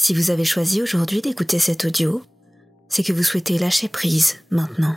Si vous avez choisi aujourd'hui d'écouter cet audio, c'est que vous souhaitez lâcher prise maintenant.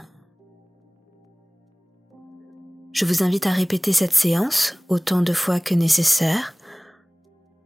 Je vous invite à répéter cette séance autant de fois que nécessaire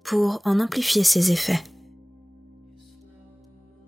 pour en amplifier ses effets.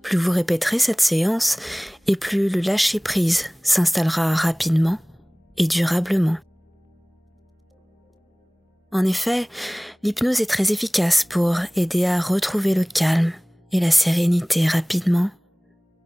Plus vous répéterez cette séance et plus le lâcher prise s'installera rapidement et durablement. En effet, l'hypnose est très efficace pour aider à retrouver le calme et la sérénité rapidement,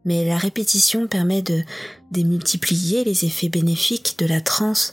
mais la répétition permet de démultiplier les effets bénéfiques de la transe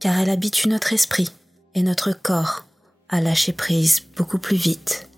car elle habitue notre esprit et notre corps à lâcher prise beaucoup plus vite.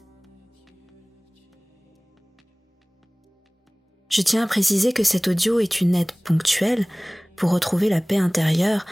Je tiens à préciser que cet audio est une aide ponctuelle pour retrouver la paix intérieure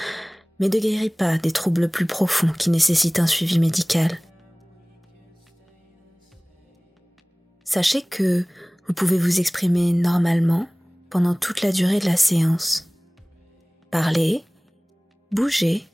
mais ne guérit pas des troubles plus profonds qui nécessitent un suivi médical. Sachez que vous pouvez vous exprimer normalement pendant toute la durée de la séance. Parler, bouger,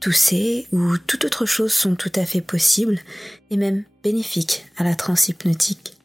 tousser ou toute autre chose sont tout à fait possibles et même bénéfiques à la transe hypnotique.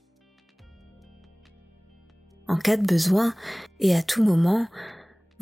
En cas de besoin et à tout moment,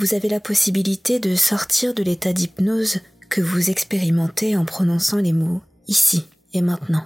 vous avez la possibilité de sortir de l'état d'hypnose que vous expérimentez en prononçant les mots ici et maintenant.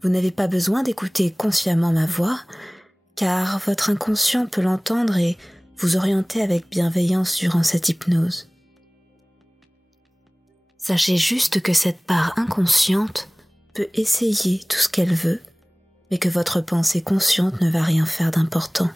Vous n'avez pas besoin d'écouter consciemment ma voix, car votre inconscient peut l'entendre et vous orienter avec bienveillance durant cette hypnose. Sachez juste que cette part inconsciente peut essayer tout ce qu'elle veut, mais que votre pensée consciente ne va rien faire d'important.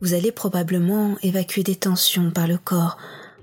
Vous allez probablement évacuer des tensions par le corps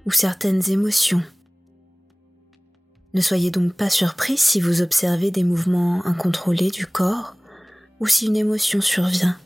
ou certaines émotions. Ne soyez donc pas surpris si vous observez des mouvements incontrôlés du corps ou si une émotion survient.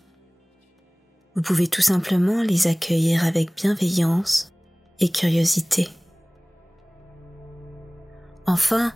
Vous pouvez tout simplement les accueillir avec bienveillance et curiosité. Enfin,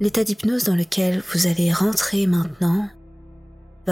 l'état d'hypnose dans lequel vous allez rentrer maintenant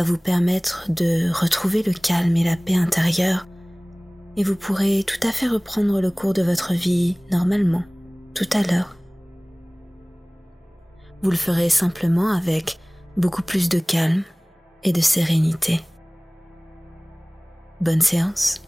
vous permettre de retrouver le calme et la paix intérieure et vous pourrez tout à fait reprendre le cours de votre vie normalement, tout à l'heure. Vous le ferez simplement avec beaucoup plus de calme et de sérénité. Bonne séance.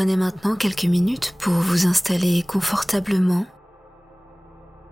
Prenez maintenant quelques minutes pour vous installer confortablement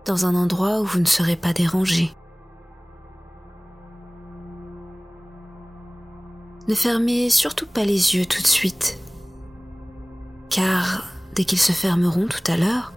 dans un endroit où vous ne serez pas dérangé. Ne fermez surtout pas les yeux tout de suite, car dès qu'ils se fermeront tout à l'heure,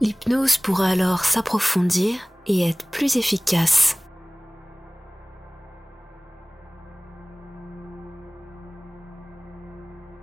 l'hypnose pourra alors s'approfondir et être plus efficace.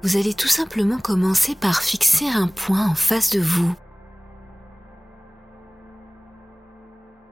Vous allez tout simplement commencer par fixer un point en face de vous.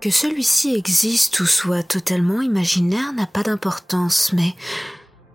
Que celui-ci existe ou soit totalement imaginaire n'a pas d'importance, mais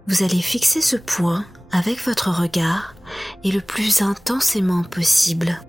vous allez fixer ce point avec votre regard et le plus intensément possible.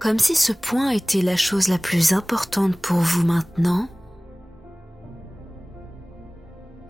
Comme si ce point était la chose la plus importante pour vous maintenant,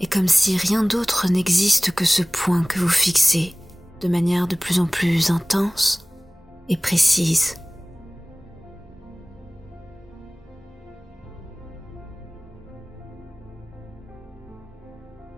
et comme si rien d'autre n'existe que ce point que vous fixez de manière de plus en plus intense et précise.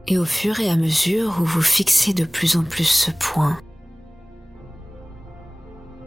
Et au fur et à mesure où vous fixez de plus en plus ce point,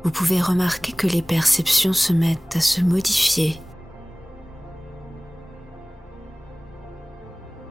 vous pouvez remarquer que les perceptions se mettent à se modifier.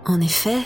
En effet,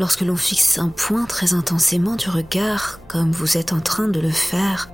lorsque l'on fixe un point très intensément du regard, comme vous êtes en train de le faire,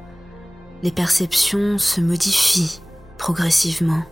les perceptions se modifient progressivement.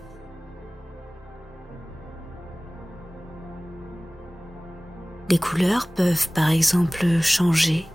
Les couleurs peuvent par exemple changer.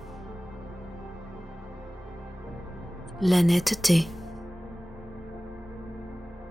La netteté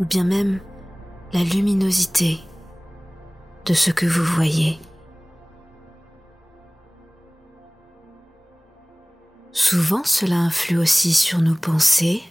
ou bien même la luminosité de ce que vous voyez. Souvent cela influe aussi sur nos pensées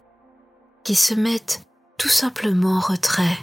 qui se mettent tout simplement en retrait.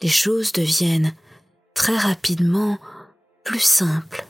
Les choses deviennent très rapidement plus simples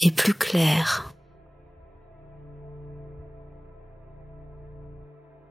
et plus claires.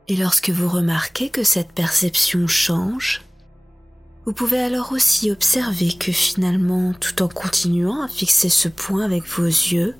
Et lorsque vous remarquez que cette perception change, vous pouvez alors aussi observer que finalement, tout en continuant à fixer ce point avec vos yeux,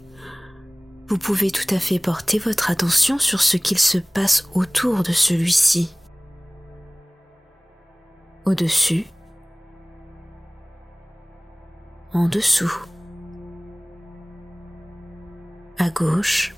vous pouvez tout à fait porter votre attention sur ce qu'il se passe autour de celui-ci. Au-dessus, en dessous, à gauche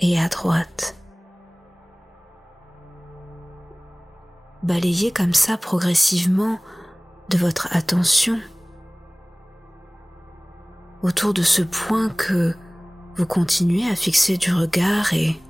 et à droite. Balayez comme ça progressivement de votre attention autour de ce point que vous continuez à fixer du regard et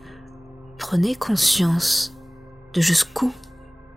prenez conscience de jusqu'où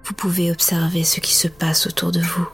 vous pouvez observer ce qui se passe autour de vous.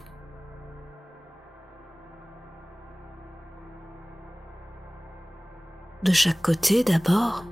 De chaque côté d'abord,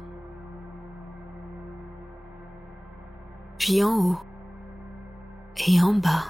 puis en haut et en bas.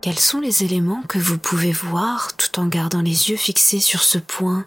Quels sont les éléments que vous pouvez voir tout en gardant les yeux fixés sur ce point?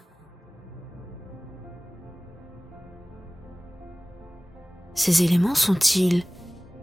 Ces éléments sont-ils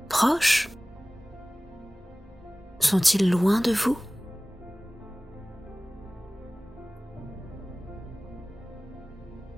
proches? Sont-ils loin de vous?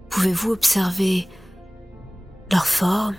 Pouvez-vous observer leur forme,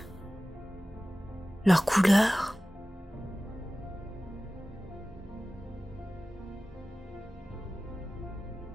leur couleur?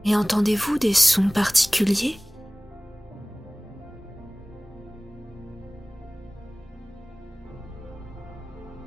Et entendez-vous des sons particuliers?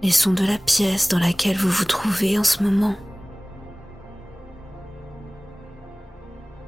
Les sons de la pièce dans laquelle vous vous trouvez en ce moment?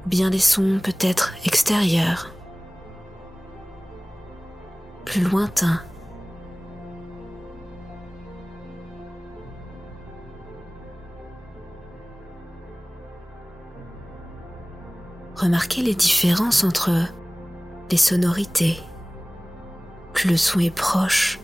Ou bien des sons peut-être extérieurs, plus lointains remarquez les différences entre les sonorités. Plus le son est proche,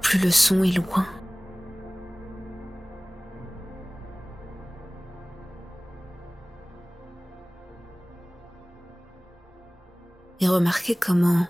plus le son est loin. Et remarquez comment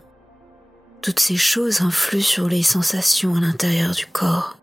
toutes ces choses influent sur les sensations à l'intérieur du corps.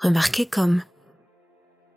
Remarquez comme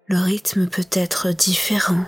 le rythme peut être différent.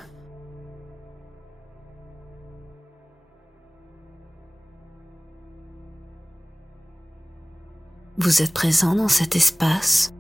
Vous êtes présent dans cet espace.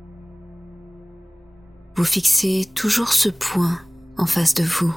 Vous fixez toujours ce point en face de vous.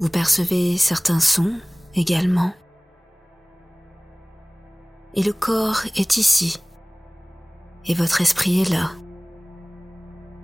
Vous percevez certains sons également. Et le corps est ici, et votre esprit est là.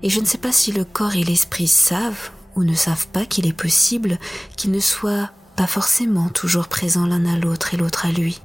Et je ne sais pas si le corps et l'esprit savent ou ne savent pas qu'il est possible qu'ils ne soient pas forcément toujours présents l'un à l'autre et l'autre à lui.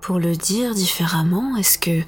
Pour le dire différemment, est-ce que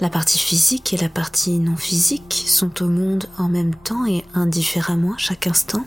la partie physique et la partie non physique sont au monde en même temps et indifféremment à chaque instant?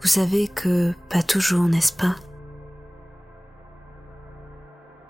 Vous savez que pas toujours, n'est-ce pas?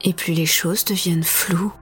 Et plus les choses deviennent floues,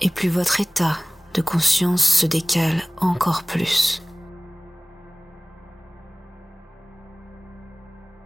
et plus votre état de conscience se décale encore plus.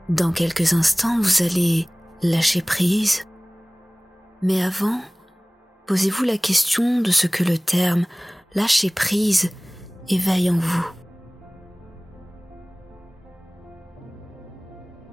Dans quelques instants, vous allez lâcher prise, mais avant, posez-vous la question de ce que le terme lâcher prise éveille en vous.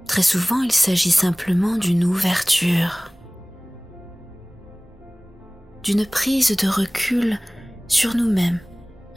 Très souvent, il s'agit simplement d'une ouverture, d'une prise de recul sur nous-mêmes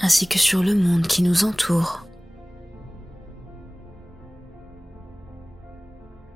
ainsi que sur le monde qui nous entoure.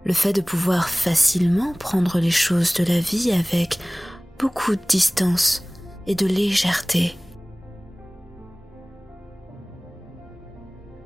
Le fait de pouvoir facilement prendre les choses de la vie avec beaucoup de distance et de légèreté.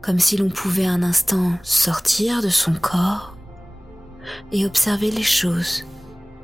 Comme si l'on pouvait un instant sortir de son corps et observer les choses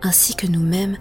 ainsi que nous-mêmes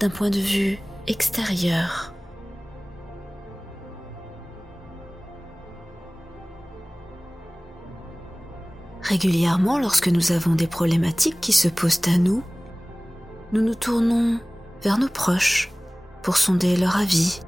d'un point de vue extérieur. Régulièrement, lorsque nous avons des problématiques qui se posent à nous, nous nous tournons vers nos proches pour sonder leur avis,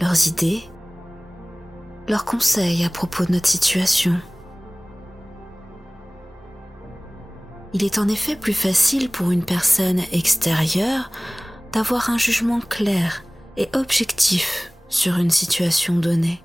leurs idées, leurs conseils à propos de notre situation. Il est en effet plus facile pour une personne extérieure d'avoir un jugement clair et objectif sur une situation donnée.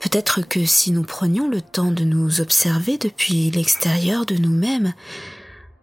Peut-être que si nous prenions le temps de nous observer depuis l'extérieur de nous-mêmes,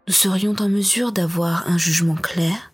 nous serions en mesure d'avoir un jugement clair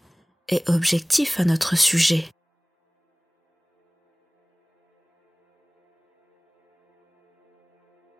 et objectif à notre sujet.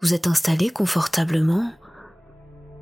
Vous êtes installé confortablement.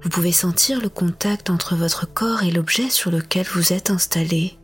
Vous pouvez sentir le contact entre votre corps et l'objet sur lequel vous êtes installé.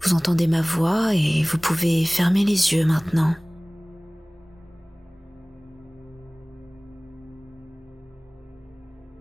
Vous entendez ma voix et vous pouvez fermer les yeux maintenant.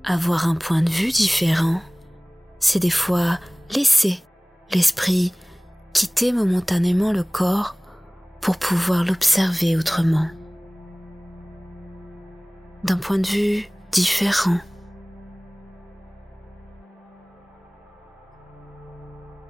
Avoir un point de vue différent, c'est des fois laisser l'esprit quitter momentanément le corps pour pouvoir l'observer autrement. D'un point de vue différent.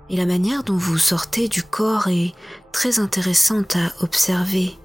Et la manière dont vous sortez du corps est très intéressante à observer,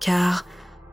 car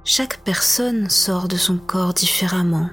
chaque personne sort de son corps différemment.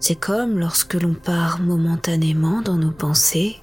C'est comme lorsque l'on part momentanément dans nos pensées.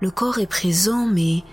Le corps est présent, mais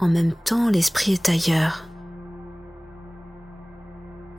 en même temps l'esprit est ailleurs.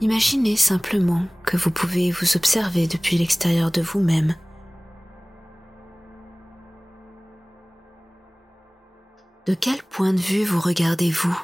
Imaginez simplement que vous pouvez vous observer depuis l'extérieur de vous-même. De quel point de vue vous regardez-vous?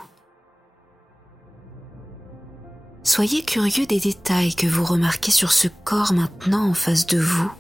Soyez curieux des détails que vous remarquez sur ce corps maintenant en face de vous.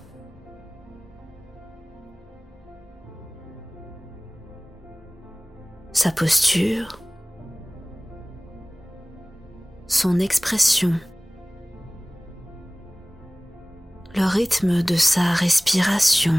Sa posture, son expression, le rythme de sa respiration.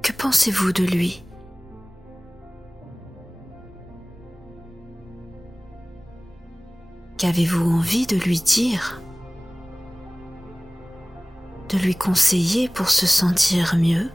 Que pensez-vous de lui? Qu'avez-vous envie de lui dire? De lui conseiller pour se sentir mieux.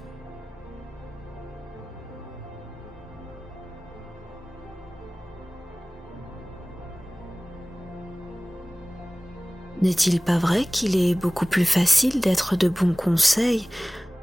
N'est-il pas vrai qu'il est beaucoup plus facile d'être de bons conseils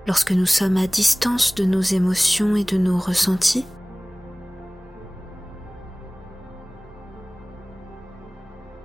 lorsque nous sommes à distance de nos émotions et de nos ressentis?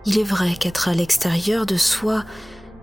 Il est vrai qu'être à l'extérieur de soi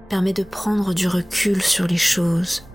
permet de prendre du recul sur les choses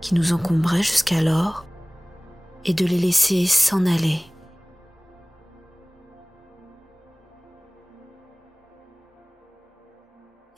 qui nous encombraient jusqu'alors et de les laisser s'en aller.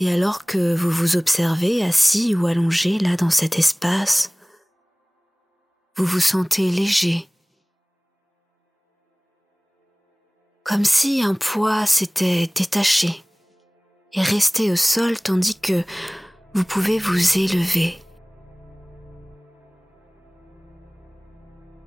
Et alors que vous vous observez assis ou allongé là dans cet espace, vous vous sentez léger, comme si un poids s'était détaché et resté au sol tandis que vous pouvez vous élever.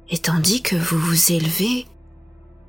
Et tandis que vous vous élevez,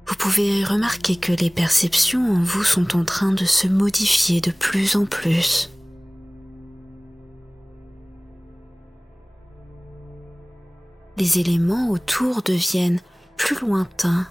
vous pouvez remarquer que les perceptions en vous sont en train de se modifier de plus en plus. Les éléments autour deviennent plus lointains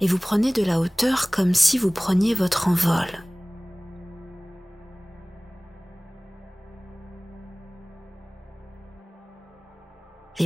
et vous prenez de la hauteur comme si vous preniez votre envol.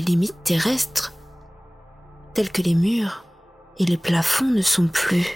Limites terrestres, telles que les murs et les plafonds, ne sont plus,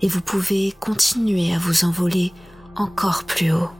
et vous pouvez continuer à vous envoler encore plus haut.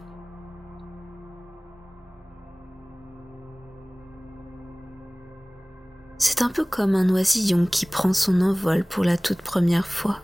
C'est un peu comme un oisillon qui prend son envol pour la toute première fois.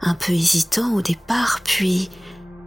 Un peu hésitant au départ, puis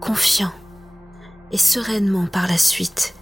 confiant et sereinement par la suite,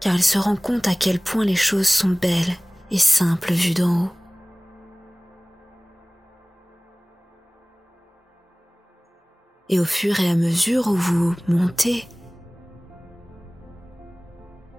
car il se rend compte à quel point les choses sont belles et simples vues d'en haut. Et au fur et à mesure où vous montez,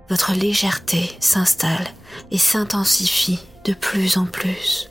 votre légèreté s'installe et s'intensifie de plus en plus.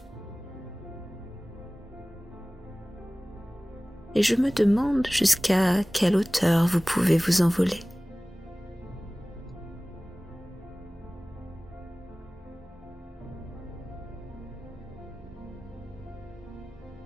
Et je me demande jusqu'à quelle hauteur vous pouvez vous envoler.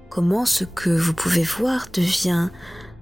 Comment ce que vous pouvez voir devient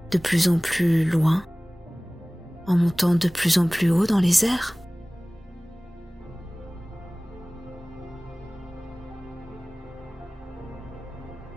de plus en plus loin, en montant de plus en plus haut dans les airs?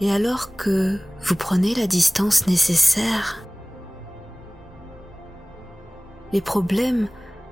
Et alors que vous prenez la distance nécessaire, les problèmes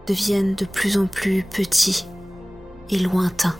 deviennent de plus en plus petits et lointains.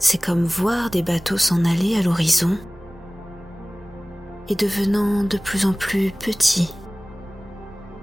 C'est comme voir des bateaux s'en aller à l'horizon et devenant de plus en plus petits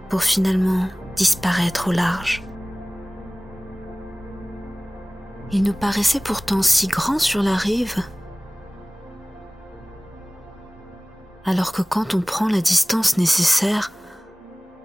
pour finalement disparaître au large. Il nous paraissait pourtant si grand sur la rive. Alors que quand on prend la distance nécessaire,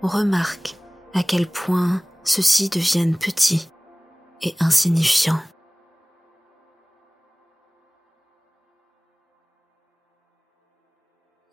on remarque à quel point ceux-ci deviennent petits et insignifiants.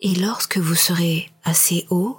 Et lorsque vous serez assez haut,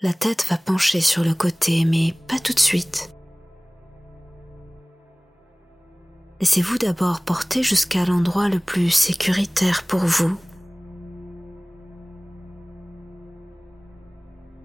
la tête va pencher sur le côté, mais pas tout de suite. Laissez-vous d'abord porter jusqu'à l'endroit le plus sécuritaire pour vous.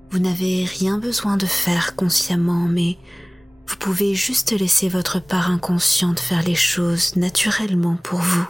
Vous n'avez rien besoin de faire consciemment, mais vous pouvez juste laisser votre part inconsciente faire les choses naturellement pour vous.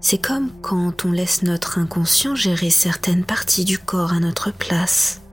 C'est comme quand on laisse notre inconscient gérer certaines parties du corps à notre place.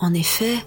En effet,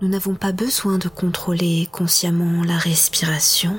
nous n'avons pas besoin de contrôler consciemment la respiration,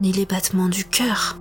ni les battements du cœur,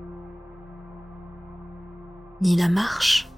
ni la marche.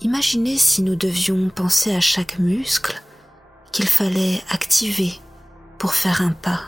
Imaginez si nous devions penser à chaque muscle qu'il fallait activer pour faire un pas.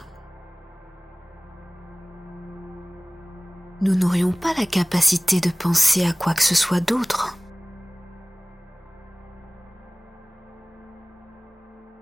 Nous n'aurions pas la capacité de penser à quoi que ce soit d'autre.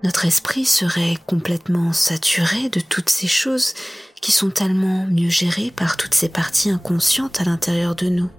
Notre esprit serait complètement saturé de toutes ces choses qui sont tellement mieux gérées par toutes ces parties inconscientes à l'intérieur de nous.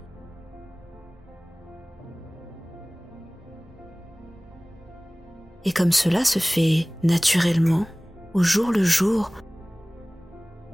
Et comme cela se fait naturellement, au jour le jour,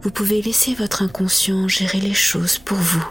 vous pouvez laisser votre inconscient gérer les choses pour vous.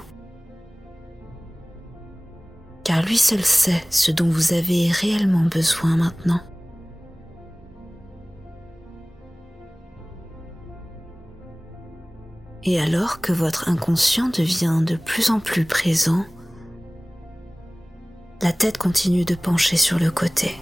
Car lui seul sait ce dont vous avez réellement besoin maintenant. Et alors que votre inconscient devient de plus en plus présent, la tête continue de pencher sur le côté.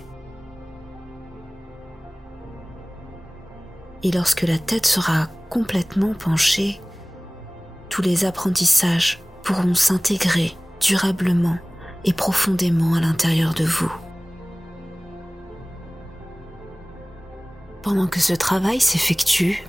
Et lorsque la tête sera complètement penchée, tous les apprentissages pourront s'intégrer durablement et profondément à l'intérieur de vous. Pendant que ce travail s'effectue,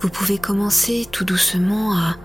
vous pouvez commencer tout doucement à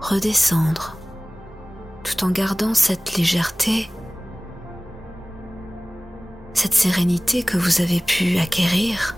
redescendre tout en gardant cette légèreté, cette sérénité que vous avez pu acquérir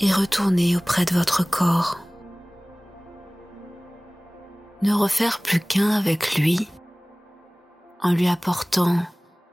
et retourner auprès de votre corps. Ne refaire plus qu'un avec lui en lui apportant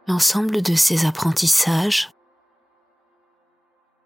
l'ensemble de ses apprentissages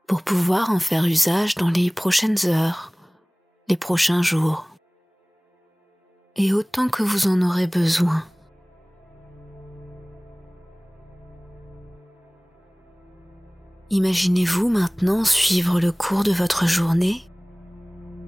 pour pouvoir en faire usage dans les prochaines heures, les prochains jours, et autant que vous en aurez besoin. Imaginez-vous maintenant suivre le cours de votre journée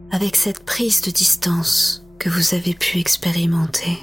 avec cette prise de distance que vous avez pu expérimenter.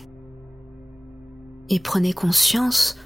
Et prenez conscience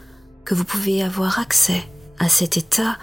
que vous pouvez avoir accès à cet état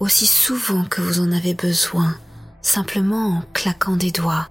aussi souvent que vous en avez besoin, simplement en claquant des doigts.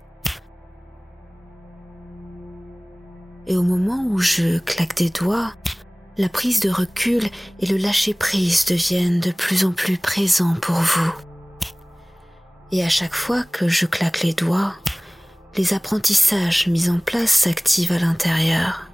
Et au moment où je claque des doigts, la prise de recul et le lâcher-prise deviennent de plus en plus présents pour vous. Et à chaque fois que je claque les doigts, les apprentissages mis en place s'activent à l'intérieur.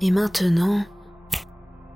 Et maintenant,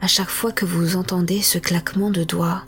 à chaque fois que vous entendez ce claquement de doigts,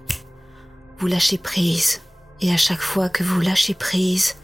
vous lâchez prise. Et à chaque fois que vous lâchez prise,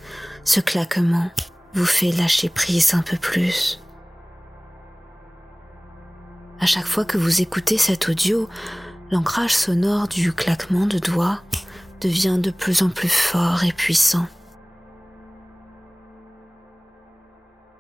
ce claquement vous fait lâcher prise un peu plus. À chaque fois que vous écoutez cet audio, l'ancrage sonore du claquement de doigts devient de plus en plus fort et puissant.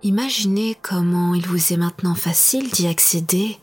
Imaginez comment il vous est maintenant facile d'y accéder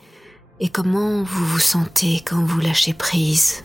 et comment vous vous sentez quand vous lâchez prise.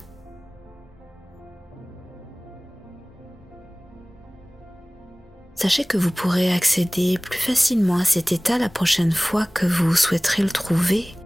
Sachez que vous pourrez accéder plus facilement à cet état la prochaine fois que vous souhaiterez le trouver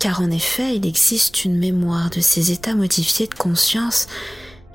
car en effet il existe une mémoire de ces états modifiés de conscience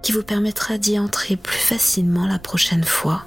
qui vous permettra d'y entrer plus facilement la prochaine fois.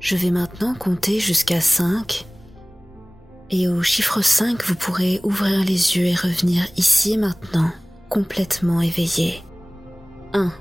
Je vais maintenant compter jusqu'à 5 et au chiffre 5 vous pourrez ouvrir les yeux et revenir ici et maintenant complètement éveillé. 1.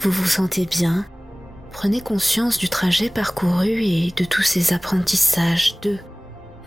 Vous vous sentez bien Prenez conscience du trajet parcouru et de tous ces apprentissages. 2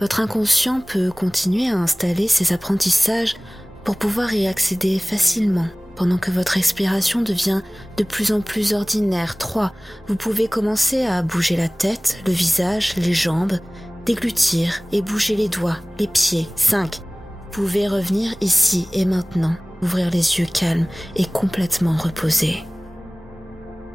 votre inconscient peut continuer à installer ces apprentissages pour pouvoir y accéder facilement pendant que votre expiration devient de plus en plus ordinaire. 3. Vous pouvez commencer à bouger la tête, le visage, les jambes, déglutir et bouger les doigts, les pieds. 5. Vous pouvez revenir ici et maintenant, ouvrir les yeux calmes et complètement reposés.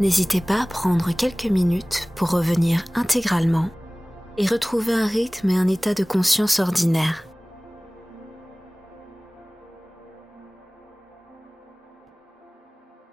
N'hésitez pas à prendre quelques minutes pour revenir intégralement et retrouver un rythme et un état de conscience ordinaire.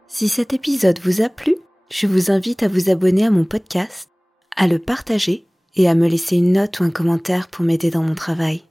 Si cet épisode vous a plu, je vous invite à vous abonner à mon podcast, à le partager et à me laisser une note ou un commentaire pour m'aider dans mon travail.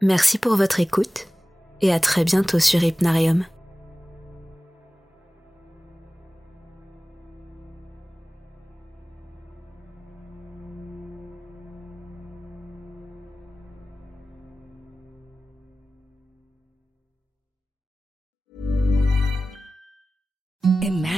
Merci pour votre écoute et à très bientôt sur Hypnarium.